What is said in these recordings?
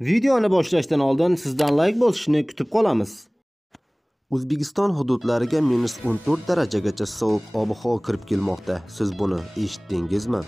Videoni boshlashdan oldin sizdan like bosishni kutib qolamiz. O'zbekiston hududlariga minus 14 darajagacha sovuq ob-havo kirib kelmoqda. Siz buni eshitdingizmi?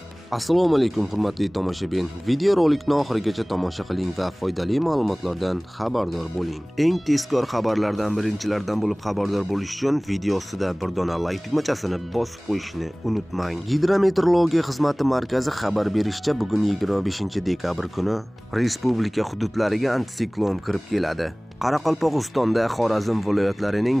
Assalomu alaykum hurmatli tomoshabin. Videorolikni oxirigacha tomosha qiling va foydali ma'lumotlardan xabardor bo'ling. Eng tezkor xabarlardan birinchilardan bo'lib xabardor bo'lish uchun video ostida bir dona layk tugmachasini bosib qo'yishni unutmang. Gidrometeorologiya xizmati markazi xabar berishicha, bugun 25-dekabr kuni respublika hududlariga antitsiklon kirib keladi. Qoraqalpog'istonda Xorazm viloyatlarining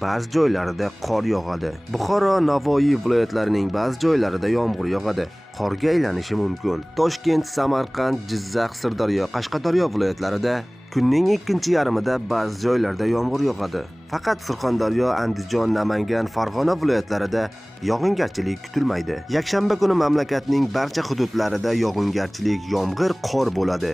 ba'zi joylarida qor yog'adi. Buxoro, Navoiy viloyatlarining ba'zi joylarida yomg'ir yog'adi. Qorga aylanishi mumkin. Toshkent, Samarqand, Jizzax, Sirdaryo, Qashqadaryo viloyatlarida kunning ikkinchi yarmida ba'zi joylarda yomg'ir yog'adi. Faqat Surxondaryo, Andijon, Namangan, Farg'ona viloyatlarida yog'ingarchilik kutilmaydi. Yakshanba kuni mamlakatning barcha hududlarida yog'ingarchilik, yomg'ir, qor bo'ladi.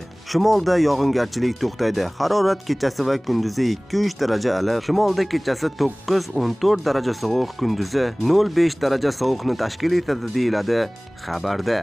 Shimolda yog'ingarchilik to'xtaydi. Harorat kechasi va kunduzi 2-3 daraja iliq. Shimolda kechasi 9-14 daraja sovuq, kunduzi 0-5 daraja sovuqni tashkil etadi deyiladi xabarda.